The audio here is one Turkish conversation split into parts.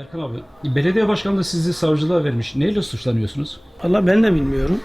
Erkan abi, belediye başkanı da sizi savcılığa vermiş. Neyle suçlanıyorsunuz? Valla ben de bilmiyorum.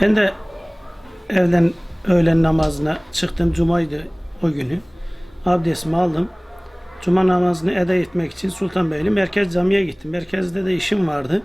Ben de evden öğlen namazına çıktım. Cuma'ydı o günü. Abdestimi aldım. Cuma namazını eda etmek için Sultanbeyli Merkez Camii'ye gittim. Merkezde de işim vardı.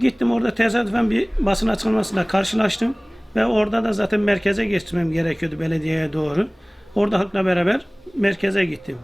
Gittim orada tesadüfen bir basın açıklamasıyla karşılaştım. Ve orada da zaten merkeze geçmem gerekiyordu belediyeye doğru. Orada halkla beraber merkeze gittim.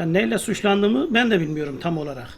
Yani neyle suçlandığımı ben de bilmiyorum tam olarak.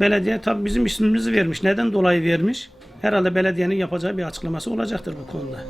Belediye tabii bizim ismimizi vermiş. Neden dolayı vermiş? Herhalde belediyenin yapacağı bir açıklaması olacaktır bu konuda.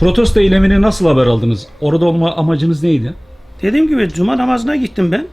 Protesto eylemini nasıl haber aldınız? Orada olma amacınız neydi? Dediğim gibi cuma namazına gittim ben.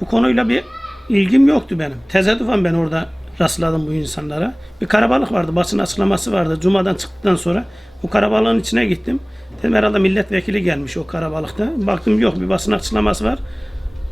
Bu konuyla bir ilgim yoktu benim. Tesadüfen ben orada rastladım bu insanlara. Bir karabalık vardı, basın açıklaması vardı. Cumadan çıktıktan sonra bu karabalığın içine gittim. Dedim herhalde milletvekili gelmiş o karabalıkta. Baktım yok bir basın açıklaması var.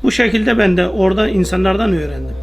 Bu şekilde ben de orada insanlardan öğrendim.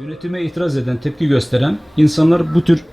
Yönetime itiraz eden, tepki gösteren insanlar bu tür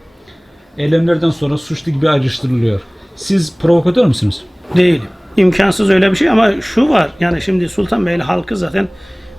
eylemlerden sonra suçlu gibi ayrıştırılıyor. Siz provokatör müsünüz? Değilim. İmkansız öyle bir şey ama şu var. Yani şimdi Sultanbeyli halkı zaten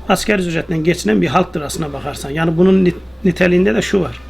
asker ücretten geçinen bir halktır aslına bakarsan. Yani bunun nit- niteliğinde de şu var.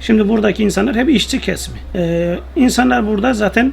Şimdi buradaki insanlar hep işçi kesimi. Ee, insanlar burada zaten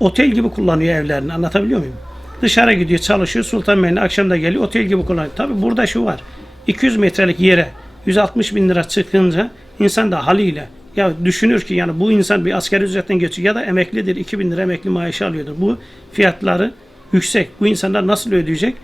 otel gibi kullanıyor evlerini. Anlatabiliyor muyum? Dışarı gidiyor, çalışıyor. Sultanbeyli akşam da geliyor, otel gibi kullanıyor. Tabi burada şu var. 200 metrelik yere 160 bin lira çıkınca insan da haliyle ya düşünür ki yani bu insan bir askeri ücretten geçiyor ya da emeklidir 2000 lira emekli maaşı alıyordur. Bu fiyatları yüksek. Bu insanlar nasıl ödeyecek?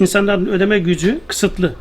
İnsanların ödeme gücü kısıtlı.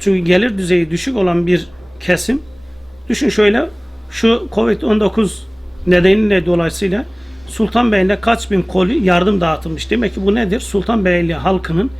Çünkü gelir düzeyi düşük olan bir kesim düşün şöyle şu Covid-19 nedeniyle dolayısıyla Sultanbeyli'ne kaç bin koli yardım dağıtılmış. Demek ki bu nedir? Sultanbeyli halkının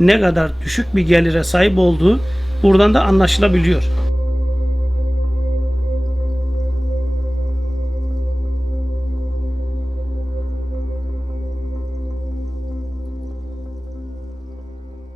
ne kadar düşük bir gelire sahip olduğu buradan da anlaşılabiliyor.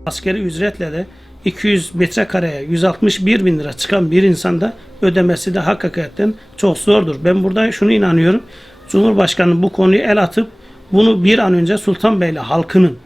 Askeri ücretle de 200 metrekareye 161 bin lira çıkan bir insanda ödemesi de hakikaten çok zordur. Ben burada şunu inanıyorum. Cumhurbaşkanı bu konuyu el atıp bunu bir an önce Sultanbeyli halkının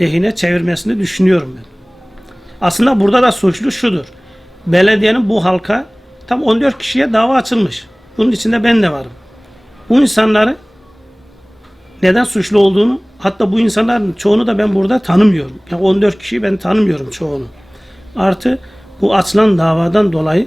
lehine çevirmesini düşünüyorum ben. Aslında burada da suçlu şudur. Belediyenin bu halka tam 14 kişiye dava açılmış. Bunun içinde ben de varım. Bu insanları neden suçlu olduğunu hatta bu insanların çoğunu da ben burada tanımıyorum. Yani 14 kişiyi ben tanımıyorum çoğunu. Artı bu açılan davadan dolayı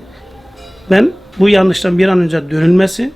ben bu yanlıştan bir an önce dönülmesi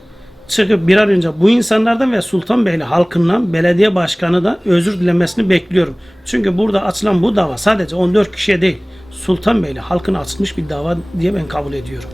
çıkıp bir an önce bu insanlardan ve Sultanbeyli halkından belediye başkanı da özür dilemesini bekliyorum. Çünkü burada açılan bu dava sadece 14 kişiye değil Sultanbeyli halkına açılmış bir dava diye ben kabul ediyorum.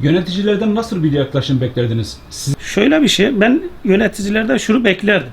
Yöneticilerden nasıl bir yaklaşım beklerdiniz? Siz Şöyle bir şey, ben yöneticilerden şunu beklerdim.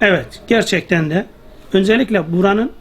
Evet, gerçekten de öncelikle buranın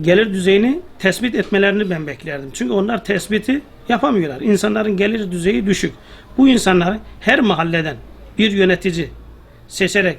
gelir düzeyini tespit etmelerini ben beklerdim. Çünkü onlar tespiti yapamıyorlar. İnsanların gelir düzeyi düşük. Bu insanları her mahalleden bir yönetici seçerek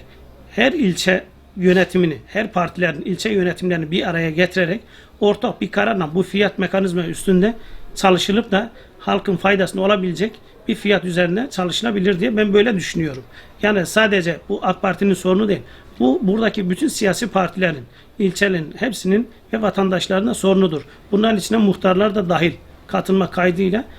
her ilçe yönetimini, her partilerin ilçe yönetimlerini bir araya getirerek ortak bir kararla bu fiyat mekanizma üstünde çalışılıp da halkın faydasına olabilecek bir fiyat üzerinde çalışılabilir diye ben böyle düşünüyorum. Yani sadece bu AK Parti'nin sorunu değil. Bu buradaki bütün siyasi partilerin, ilçelerin hepsinin ve vatandaşların da sorunudur. Bunların içine muhtarlar da dahil katılma kaydıyla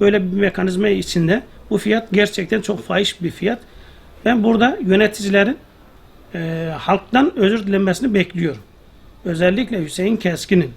böyle bir mekanizma içinde bu fiyat gerçekten çok fahiş bir fiyat. Ben burada yöneticilerin e, halktan özür dilemesini bekliyorum. Özellikle Hüseyin Keskin'in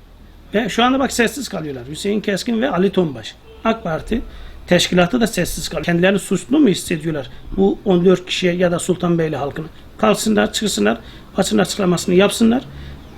ve şu anda bak sessiz kalıyorlar. Hüseyin Keskin ve Ali Tombaş. AK Parti teşkilatı da sessiz kalıyor. Kendilerini suçlu mu hissediyorlar? Bu 14 kişiye ya da Sultanbeyli halkına. Kalsınlar, çıksınlar, basın açıklamasını yapsınlar.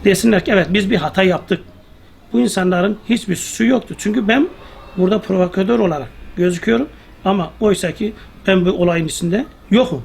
Desinler ki evet biz bir hata yaptık. Bu insanların hiçbir suçu yoktu. Çünkü ben burada provokatör olarak gözüküyorum. Ama oysa ki ben bu olayın içinde yokum.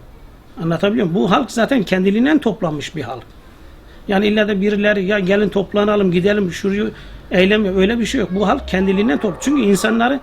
Anlatabiliyor muyum? Bu halk zaten kendiliğinden toplanmış bir halk. Yani illa da birileri ya gelin toplanalım gidelim şurayı eylem öyle bir şey yok. Bu halk kendiliğinden top. Çünkü insanları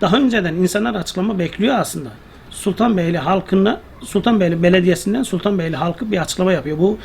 daha önceden insanlar açıklama bekliyor aslında. Sultanbeyli halkına Sultanbeyli Belediyesi'nden Sultanbeyli halkı bir açıklama yapıyor. Bu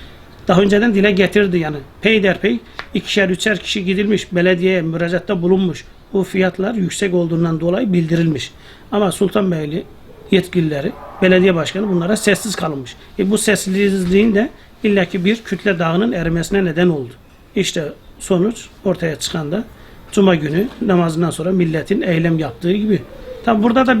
daha önceden dile getirdi yani. Peyderpey ikişer üçer kişi gidilmiş, belediyeye müracaatta bulunmuş. Bu fiyatlar yüksek olduğundan dolayı bildirilmiş. Ama Sultanbeyli yetkilileri, belediye başkanı bunlara sessiz kalmış. E bu sessizliğin de illaki bir kütle dağının erimesine neden oldu. İşte sonuç ortaya çıkan da Cuma günü namazından sonra milletin eylem yaptığı gibi. Tabi burada da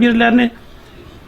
birilerini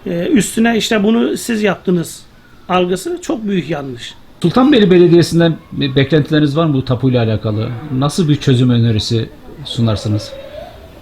e, üstüne işte bunu siz yaptınız algısı çok büyük yanlış. Sultanbeyli Belediyesi'nden beklentileriniz var mı bu tapuyla alakalı? Nasıl bir çözüm önerisi sunarsınız?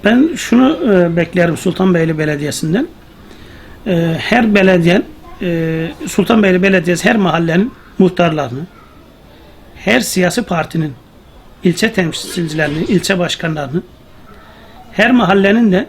Ben şunu e, beklerim Sultanbeyli Belediyesi'nden. E, her belediye, e, Sultanbeyli Belediyesi her mahallenin muhtarlarını, her siyasi partinin ilçe temsilcilerini, ilçe başkanlarını, her mahallenin de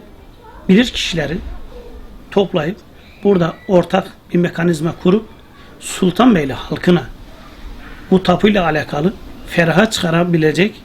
bilir kişileri toplayıp burada ortak bir mekanizma kurup Sultanbeyli halkına bu tapuyla alakalı feraha çıkarabilecek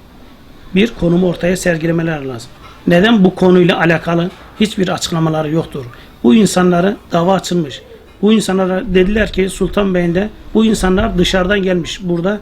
bir konumu ortaya sergilemeler lazım. Neden bu konuyla alakalı hiçbir açıklamaları yoktur? Bu insanlara dava açılmış. Bu insanlara dediler ki Sultanbeyli'nde bu insanlar dışarıdan gelmiş. Burada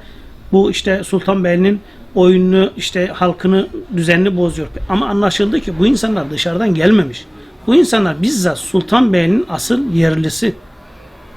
bu işte Sultanbeyli'nin oyununu işte halkını düzenini bozuyor. Ama anlaşıldı ki bu insanlar dışarıdan gelmemiş. Bu insanlar bizzat Sultanbeyli'nin asıl yerlisi.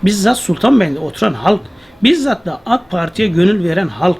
Bizzat Sultanbeyli'de oturan halk. Bizzat da AK Parti'ye gönül veren halk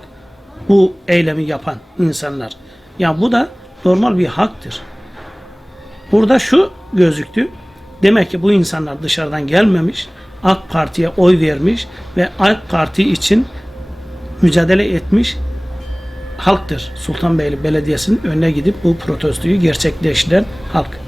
bu eylemi yapan insanlar. Ya bu da normal bir haktır. Burada şu gözüktü. Demek ki bu insanlar dışarıdan gelmemiş, AK Parti'ye oy vermiş ve AK Parti için mücadele etmiş halktır. Sultanbeyli Belediyesi'nin önüne gidip bu protestoyu gerçekleştiren halk.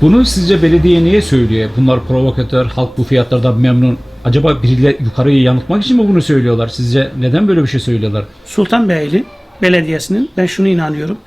Bunu sizce belediye niye söylüyor? Bunlar provokatör, halk bu fiyatlardan memnun. Acaba biriyle yukarıyı yanıltmak için mi bunu söylüyorlar? Sizce neden böyle bir şey söylüyorlar? Sultanbeyli Belediyesi'nin ben şunu inanıyorum.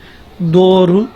Doğru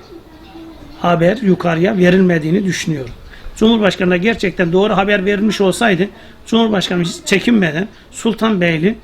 haber yukarıya verilmediğini düşünüyorum. Cumhurbaşkanı'na gerçekten doğru haber verilmiş olsaydı Cumhurbaşkanı hiç çekinmeden Sultanbeyli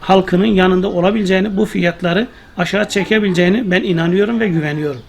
halkının yanında olabileceğini, bu fiyatları aşağı çekebileceğini ben inanıyorum ve güveniyorum.